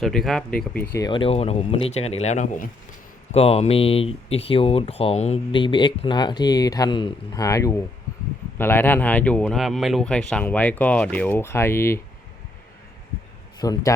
สวัสดีครับดีกับ PK Audio นะผมวันนี้เจอกันอีกแล้วนะครับผม ก็มี EQ ของ DBX นะฮะที่ท่านหาอยู่ หลายท่านหาอยู่นะครับไม่รู้ใครสั่งไว้ก็เดี๋ยวใคร สนใจ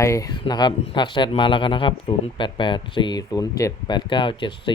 นะครับทักแชทมาแล้วกันนะครับ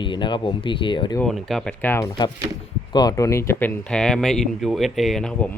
0884078974 นะครับผม PK Audio 1989 นะครับ ก็ตัวนี้จะเป็นแท้ไม่ in USA นะครับผม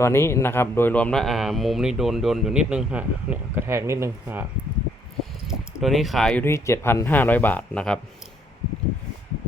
ตอนนี้นะครับโดยรวมแล้วอ่ามุมนี้โดนโดนอยู่นิดนึงฮะเนี่ยกระแทกนิดนึงฮะ ตัวนี้ขายอยู่ที่ 7,500 บาทนะครับ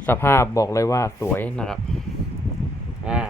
สภาพบอกเลยว่าสวยนะครับอ่า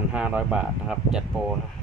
7,500 บาทนะครับจัดโปร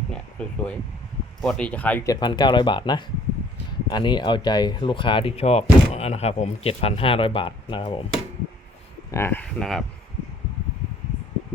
เนี่ยคือสวยปกติจะขายอยู่ 7,900 บาทนะ อันนี้เอาใจลูกค้าที่ชอบนะครับผม 7,500 บาทนะครับผมอ่านะครับ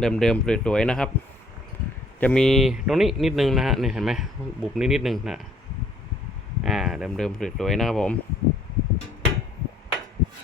เดิมๆสวยๆนะครับ จะมีตรงนี้นิดนึงนะฮะนี่เห็นไหมบุบนิดนิดนึงนะอ่าเดิมเดิมๆสวยๆนะครับผม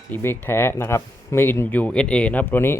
ดีเบกแท้นะครับ ไม่อิน USA นะครับตัวนี้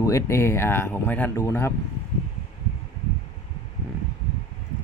USA อ่าผมให้ท่านดูนะครับ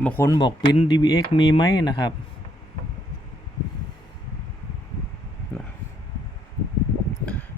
บางคนบอกปิ้น DBX มีไหมนะครับ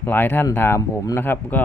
หลายท่านถามผมนะครับ ก็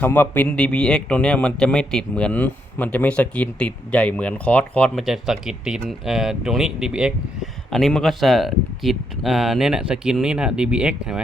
คำว่าปิ้น DBX ตรงเนี้ยมันจะไม่ติดเหมือน มันจะไม่สกรีนติดใหญ่เหมือนคอร์สคอร์สมันจะสกรีนติดเอ่อตรงนี้ DBX อันนี้มันก็สกรีนเอ่อเนี่ยนะสกรีนนี้นะ DBX เห็นไหม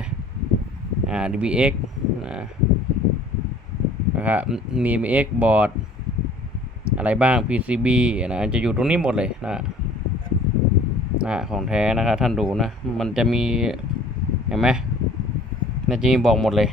อ่า DBX นะครับมี DBX บอร์ดอะไรบ้าง PCB นะจะอยู่ตรงนี้หมดเลยนะนะของแท้นะครับท่านดูนะ มันจะมี เห็นไหมมันจะมีบอกหมดเลย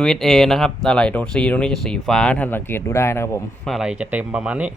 USA นะครับ อะไรตรง C ตรงนี้จะสีฟ้าท่านสังเกตดูได้นะครับผม อะไรจะเต็มประมาณนี้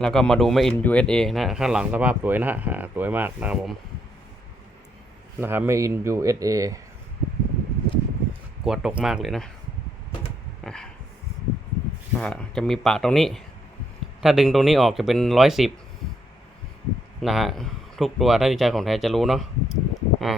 แล้วก็มาดูไม่ in USA นะข้างหลังสภาพสวยนะฮะสวยมากนะครับผมนะครับไม่ in USA กลัวตกมากเลยนะอะอ่าจะมีปะตรงนี้ ถ้าดึงตรงนี้ออกจะเป็นร้อยสิบนะฮะทุกตัวถ้าดีใจของแท้จะรู้เนาะอ่า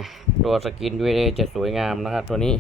ตัวสกิน USA จะสวยงามนะครับตัวนี้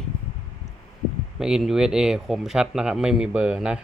ไม่อิน USA คมชัดนะครับ ไม่มีเบอร์นะ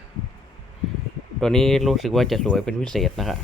ตัวนี้รู้สึกว่าจะสวยเป็นพิเศษนะครับ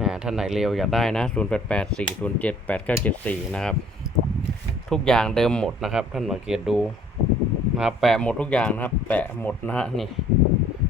นะท่านไหนเร็วอยากได้นะ 0 8 8 4 0 7 8 9 7 4 นะครับ ทุกอย่างเดิมหมดนะครับ ท่านสังเกตดูนะครับ แปะหมดทุกอย่างนะครับ แปะหมดนะฮะนี่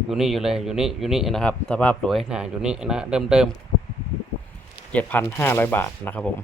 อยู่นี่อยู่เลย อยู่นี่ อยู่นี่นะครับ สภาพสวยนะ อยู่นี่นะเดิมเดิมเจ็ดพันห้าร้อยบาทนะครับผม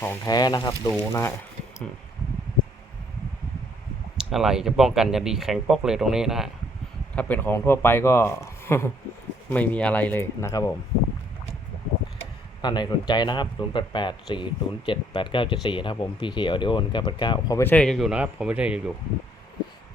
ของแท้นะครับ ดูนะฮะอะไรจะป้องกันอย่างดีแข็งปอกเลยตรงนี้นะฮะ ถ้าเป็นของทั่วไปก็ ไม่มีอะไรเลยนะครับผมถ้าไหนสนใจนะครับ 0 8 8 4 0 7 8 9 7 4 นะครับผม PK Audio 989คอมพิวเตอร์ยังอยู่นะครับ คอมพิวเตอร์ยังอยู่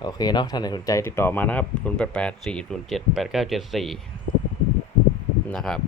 โอเคเนาะถ้าไหนสนใจติดต่อมานะครับ 0 8 8 4 0 7 8 9 7 4 นะครับ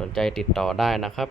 สนใจติดต่อได้นะครับ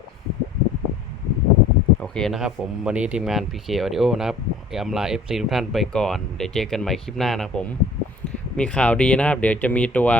โอเคนะครับผม วันนี้ทีมงาน PK Audio นะครับอำลา FC ทุกท่านไปก่อน เดี๋ยวเจอกันใหม่คลิปหน้านะครับผม มีข่าวดีนะครับ เดี๋ยวจะมีตัว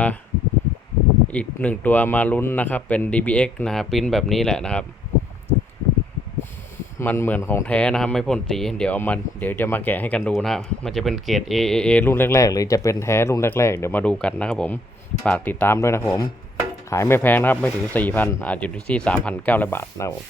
อีกหนึ่งตัวมาลุ้นนะครับ เป็น DBX นะครับปริ้นแบบนี้แหละนะครับ มันเหมือนของแท้นะครับ ไม่พ่นสีเดี๋ยวเอามันเดี๋ยวจะมาแกะให้กันดูนะครับมันจะเป็นเกรด AAA รุ่นแรกๆ หรือจะเป็นแท้รุ่นแรกๆ เดี๋ยวมาดูกันนะครับผมฝากติดตามด้วยนะครับผม ขายไม่แพงนะครับ ไม่ถึง 4,000 อาจจะอยู่ที่3,900 บาทนะครับผม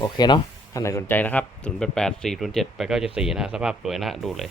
โอเคเนาะท่านไหนสนใจนะครับ0 8 8 4 0 7 8 9 7 4นะ สภาพสวยนะฮะดูเลย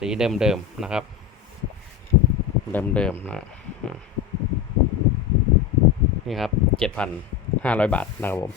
สีเดิมๆนะครับ เดิมๆนะฮะนี่ครับ7,500บาทนะครับผม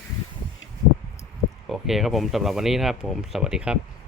โอเคครับผมสำหรับวันนี้นะครับผมสวัสดีครับ